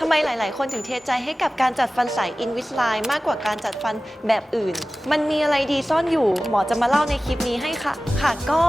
ทำไมหลาย ๆ คนถึงเทใจให้กับการจัดฟันใส Invisalign มากกว่าการจัดฟันแบบอื่น มันมีอะไรดีซ่อนอยู่หมอจะมาเล่าในคลิปนี้ให้ค่ะ ค่ะ ก็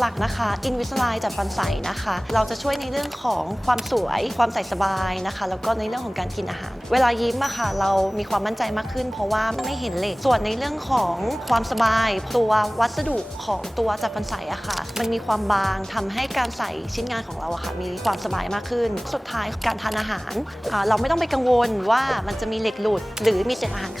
หลัก ๆ นะคะ Invisalign จัดฟันใสนะคะ เราจะช่วยในเรื่องของความสวย ความใส่สบายนะคะ แล้วก็ในเรื่องของการกินอาหาร เวลายิ้มอะค่ะ เรามีความมั่นใจมากขึ้น เพราะว่าไม่เห็นเหล็ก ส่วนในเรื่องของความสบายตัววัสดุของตัวจัดฟันใสอะค่ะ มันมีความบางทำให้การใส่ชิ้นงานของเราอะค่ะ มีความสบายมากขึ้น สุดท้ายการทานอาหารอ่าเราไม่ต้องไปกังวลว่ามันจะมีเหล็กหลุด หรือมีเศษอาหารเ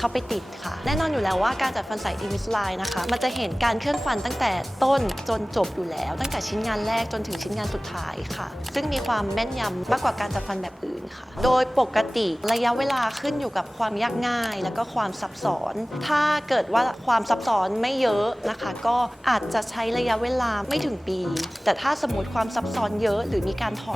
ข้าไปติดค่ะ แน่นอนอยู่แล้วว่าการจัดฟันใสอิมิสไลน์นะคะ มันจะเห็นการเคลื่อนฟันตั้งแต่ต้นจนจบอยู่แล้ว ตั้งแต่ชิ้นงานแรกจนถึงชิ้นงานสุดท้ายค่ะ ซึ่งมีความแม่นยำมากกว่าการจัดฟันแบบอื่นค่ะ โดยปกติระยะเวลาขึ้นอยู่กับความยากง่าย แล้วก็ความซับซ้อน ถ้าเกิดว่าความซับซ้อนไม่เยอะนะคะ ก็อาจจะใช้ระยะเวลาไม่ถึงปี แต่ถ้าสมมติความซับซ้อนเยอะ หรือมีการถอ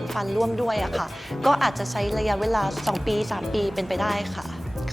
นฟันร่วมด้วยอะค่ะ ก็อาจจะใช้ระยะเวลา2 ปี 3 ปีเป็นไปได้ค่ะ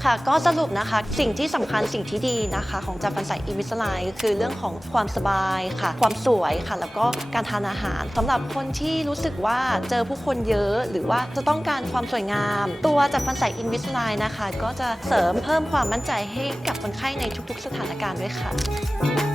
ค่ะ ก็สรุปนะคะสิ่งที่สำคัญสิ่งที่ดีนะคะ ของจัดฟันใสอิวิสไลก็คือเรื่องของความสบายค่ะ ความสวยค่ะ แล้วก็การทานอาหารสำหรับคนที่รู้สึกว่าเจอผู้คนเยอะ หรือว่าจะต้องการความสวยงาม ตัวจัดฟันใสอินวิสไลนะคะ ก็จะเสริมเพิ่มความมั่นใจให้กับคนไข้ในทุก ๆ สถานการณ์ด้วยค่ะ